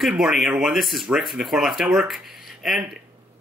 Good morning, everyone. This is Rick from the Corn Life Network. And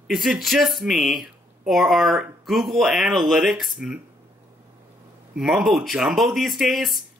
is it just me, or are Google Analytics mumbo jumbo these days?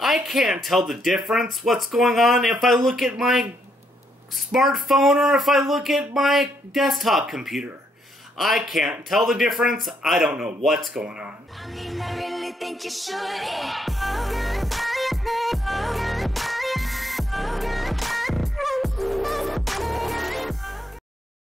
I can't tell the difference what's going on if I look at my smartphone or if I look at my desktop computer. I can't tell the difference. I don't know what's going on. I mean, I really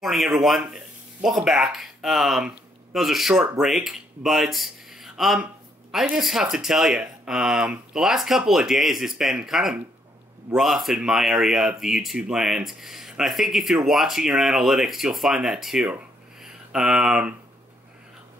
Morning, everyone. Welcome back. Um, that was a short break, but um, I just have to tell you, um, the last couple of days it's been kind of rough in my area of the YouTube land, and I think if you're watching your analytics, you'll find that too. Um,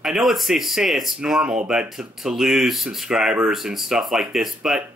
I know it's they say it's normal, but to, to lose subscribers and stuff like this, but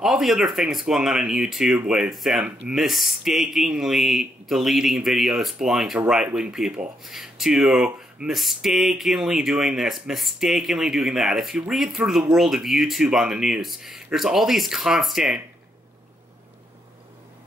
all the other things going on on YouTube with them mistakenly deleting videos belonging to right-wing people, to mistakenly doing this, mistakenly doing that. If you read through the world of YouTube on the news, there's all these constant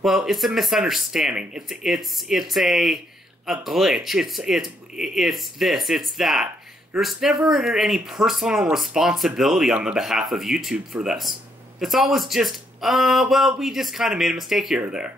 well, it's a misunderstanding. It's it's it's a a glitch. It's it's it's this, it's that. There's never any personal responsibility on the behalf of YouTube for this. It's always just, uh, well, we just kind of made a mistake here or there.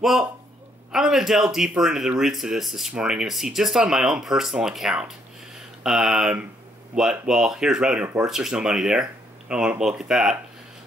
Well, I'm going to delve deeper into the roots of this this morning and see just on my own personal account. Um, what, well, here's revenue reports. There's no money there. I don't want to look at that.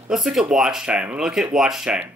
Let's look at watch time. I'm going to look at watch time.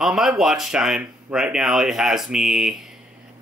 On my watch time, right now, it has me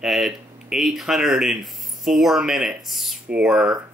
at 804 minutes for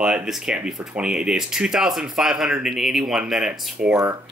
but this can't be for 28 days. 2,581 minutes for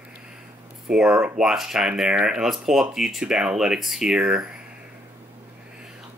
for watch time there. And let's pull up the YouTube analytics here.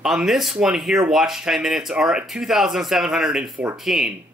On this one here, watch time minutes are at 2,714.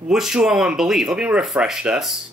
Which do I want to believe? Let me refresh this.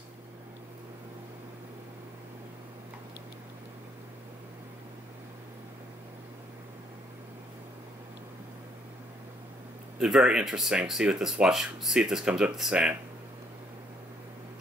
Very interesting. See what this watch. See if this comes up the same.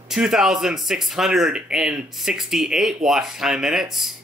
2,668 watch time minutes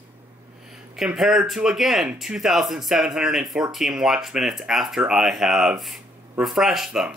compared to again 2,714 watch minutes after I have refreshed them.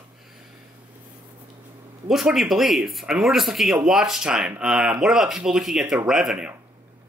Which one do you believe? I mean, we're just looking at watch time. Um, what about people looking at the revenue?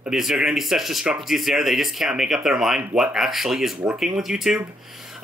I mean, is there going to be such discrepancies there they just can't make up their mind what actually is working with YouTube?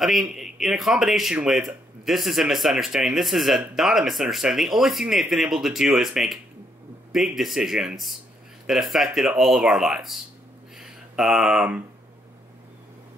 I mean, in a combination with this is a misunderstanding, this is a not a misunderstanding. The only thing they've been able to do is make big decisions that affected all of our lives. Um,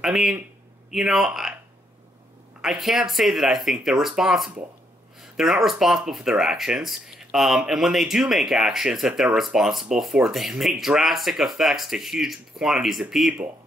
I mean, you know, I, I can't say that I think they're responsible. They're not responsible for their actions. Um, and when they do make actions that they're responsible for, they make drastic effects to huge quantities of people.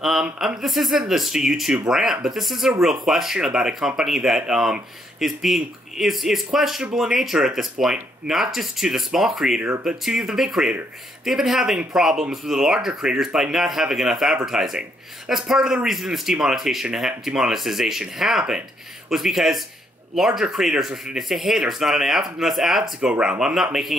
Um, mean, this isn't just a YouTube rant, but this is a real question about a company that um, is being is is questionable in nature at this point. Not just to the small creator, but to the big creator. They've been having problems with the larger creators by not having enough advertising. That's part of the reason this demonetization demonetization happened was because larger creators are starting to say, hey, there's not enough ads to go around. Well, I'm not making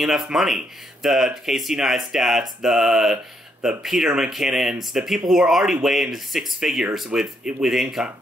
enough money. The Casey Neistats, the the Peter McKinnons, the people who are already way into six figures with with income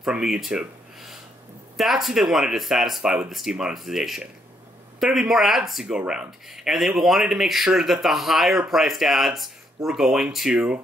from YouTube. That's who they wanted to satisfy with this demonetization. There'd be more ads to go around, and they wanted to make sure that the higher priced ads were going to,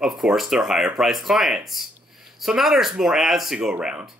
of course, their higher priced clients. So now there's more ads to go around.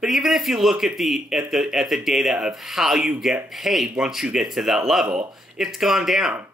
But even if you look at the at the at the data of how you get paid once you get to that level, it's gone down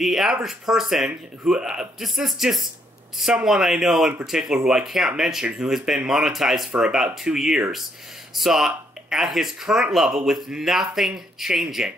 the average person who uh, this is just someone I know in particular who I can't mention who has been monetized for about two years saw at his current level with nothing changing.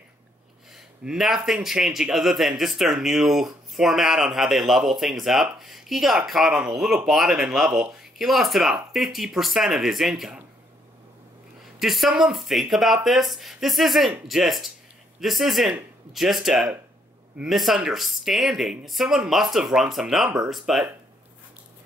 Nothing changing other than just their new format on how they level things up. He got caught on the little bottom end level. He lost about 50% of his income. Did someone think about this? This isn't just this isn't just a misunderstanding. Someone must have run some numbers, but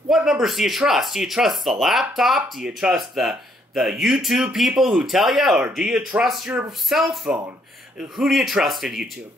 what numbers do you trust? Do you trust the laptop? Do you trust the the YouTube people who tell you, or do you trust your cell phone? Who do you trust in YouTube?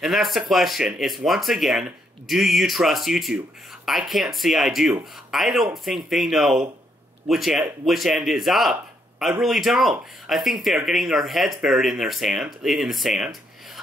And that's the question. Is once again, do you trust YouTube? I can't say I do. I don't think they know which end, which end is up. I really don't. I think they're getting their heads buried in their sand in the sand.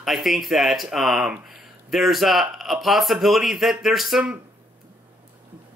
I think that um, there's a, a possibility that there's some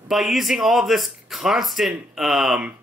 by using all this constant um,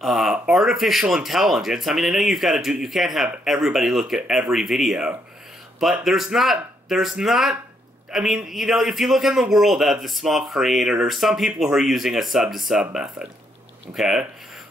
uh, artificial intelligence. I mean, I know you've got to do. You can't have everybody look at every video, but there's not. There's not. I mean, you know, if you look in the world of the small creator, there's some people who are using a sub to sub method. Okay.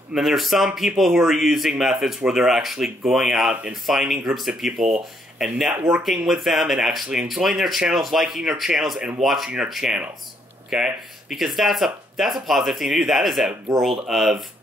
And then there's some people who are using methods where they're actually going out and finding groups of people and networking with them and actually enjoying their channels, liking their channels, and watching their channels. Okay? Because that's a that's a positive thing to do. That is a world of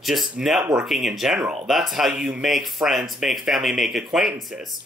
just networking in general. That's how you make friends, make family, make acquaintances.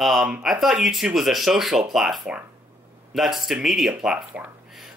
Um, I thought YouTube was a social platform, not just a media platform.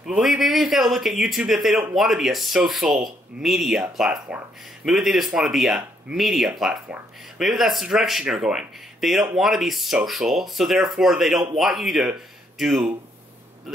Maybe we've got to look at YouTube if they don't want to be a social media platform. Maybe they just want to be a media platform. Maybe that's the direction you're going. They don't want to be social, so therefore they don't want you to do.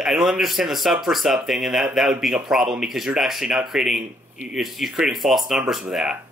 I don't understand the sub for sub thing, and that, that would be a problem because you're actually not creating you're, you're creating false numbers with that.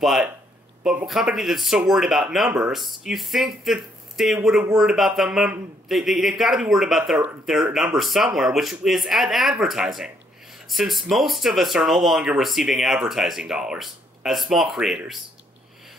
But but a company that's so worried about numbers, you think that they would have worried about them. They, they, have got to be worried about their, their numbers somewhere, which is at advertising. Since most of us are no longer receiving advertising dollars as small creators.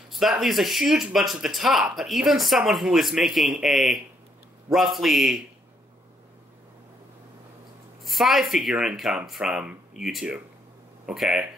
So that leaves a huge bunch at the top. But even someone who is making a roughly five figure income from YouTube Okay,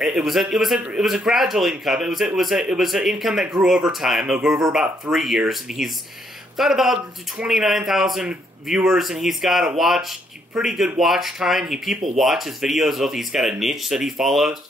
it was a it was a it was a gradual income. It was it was a it was an income that grew over time. It grew over about three years, and he's got about twenty nine thousand viewers, and he's got a watch pretty good watch time. He people watch his videos. He's got a niche that he follows.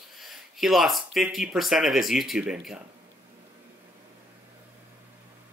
He lost fifty percent of his YouTube income.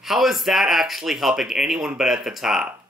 How is that actually helping anyone but at the top?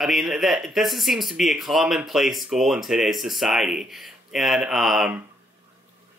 I mean, that this seems to be a commonplace goal in today's society and um,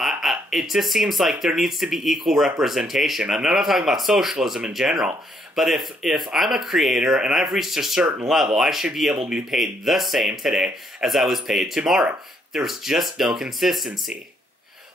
I, I, it just seems like there needs to be equal representation. I'm not talking about socialism in general, but if if I'm a creator and I've reached a certain level, I should be able to be paid the same today as I was paid tomorrow. There's just no consistency.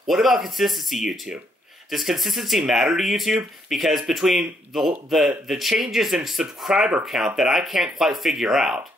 What about consistency, YouTube? Does consistency matter to YouTube? Because between the, the, the changes in subscriber count that I can't quite figure out,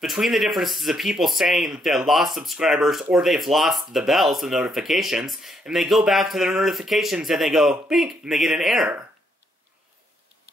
between the differences of people saying that they've lost subscribers or they've lost the bells, the notifications, and they go back to their notifications and they go, bink, and they get an error.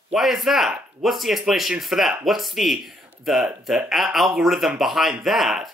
Why is that? What's the explanation for that? What's the, the, the algorithm behind that?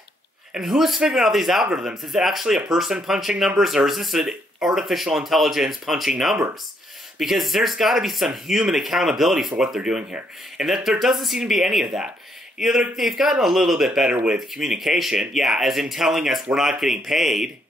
And who is figuring out these algorithms? Is it actually a person punching numbers or is this an artificial intelligence punching numbers? Because there's got to be some human accountability for what they're doing here. And that there doesn't seem to be any of that you know, they've gotten a little bit better with communication. Yeah, as in telling us we're not getting paid.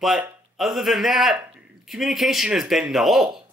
But other than that, communication has been null.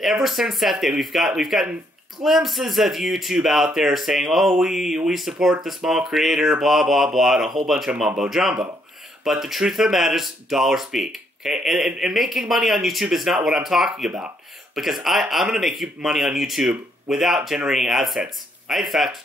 Ever since that day, we've got we've gotten glimpses of YouTube out there saying, "Oh, we we support the small creator," blah blah blah, and a whole bunch of mumbo jumbo. But the truth of the matter is, dollar speak. Okay, and, and, and making money on YouTube is not what I'm talking about because I I'm going to make you money on YouTube without generating AdSense. I in fact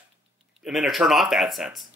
I'm going to turn off AdSense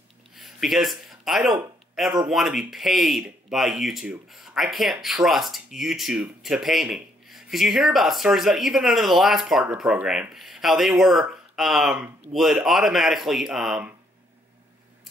because I don't ever want to be paid by YouTube. I can't trust YouTube to pay me because you hear about stories that even under the last partner program, how they were um, would automatically. Um,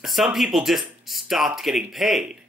some people just stopped getting paid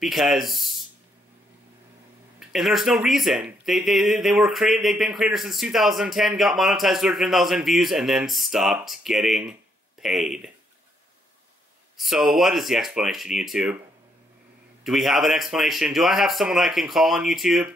because and there's no reason. They, they, they were created, they've been creators since 2010, got monetized with 10,000 views, and then stopped getting paid. So, what is the explanation, YouTube? Do we have an explanation? Do I have someone I can call on YouTube?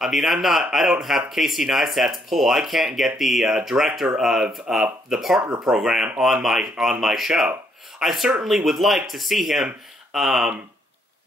I mean, I'm not, I don't have Casey Neistat's pull. I can't get the uh, director of uh, the partner program on my, on my show. I certainly would like to see him um,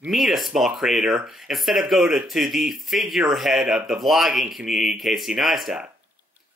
meet a small creator instead of go to, to the figurehead of the vlogging community, Casey Neistat.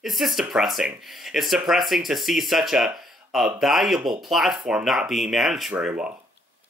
It's just depressing. It's depressing to see such a a valuable platform not being managed very well.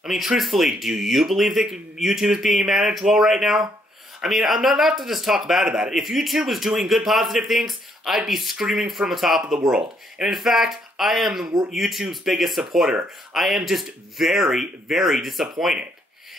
I mean, truthfully, do you believe that YouTube is being managed well right now? I mean, I'm not, not to just talk bad about it. If YouTube was doing good, positive things, I'd be screaming from the top of the world. And in fact, I am YouTube's biggest supporter. I am just very, very disappointed.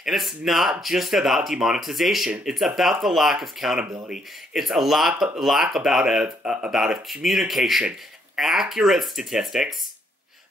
And it's not just about demonetization. It's about the lack of accountability. It's a lack, lack about a, uh, about a communication, accurate statistics.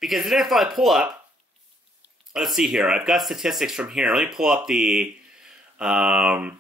Because then if I pull up, let's see here. I've got statistics from here. Let me pull up the um,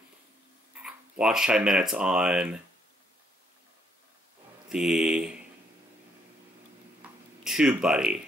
watch time minutes on the TubeBuddy.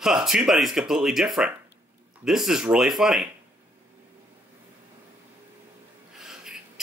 Huh, TubeBuddy's completely different. This is really funny.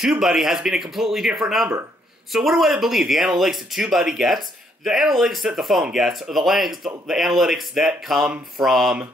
TubeBuddy has been a completely different number. So what do I believe? The analytics that TubeBuddy gets, the analytics that the phone gets, the, the analytics that come from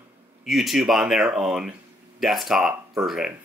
YouTube on their own desktop version.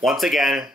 Once again,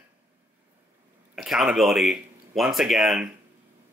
accountability. Once again,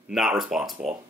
not responsible.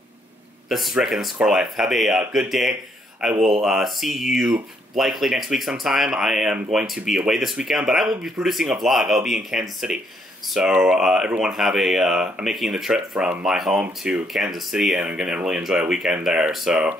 This is Rick and this is Corn Life. Have a uh, good day. I will uh, see you likely next week sometime. I am going to be away this weekend, but I will be producing a vlog. I'll be in Kansas City. So uh, everyone have a, uh, I'm making the trip from my home to Kansas City and I'm going to really enjoy a weekend there. So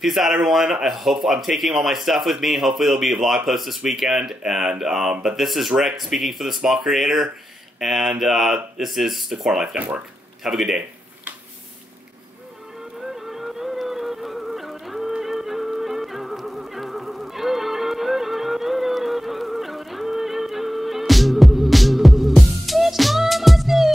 peace out everyone. I hope I'm taking all my stuff with me. Hopefully there'll be a vlog post this weekend. And um, But this is Rick speaking for the Small Creator and uh, this is the Corn Life Network. Have a good day.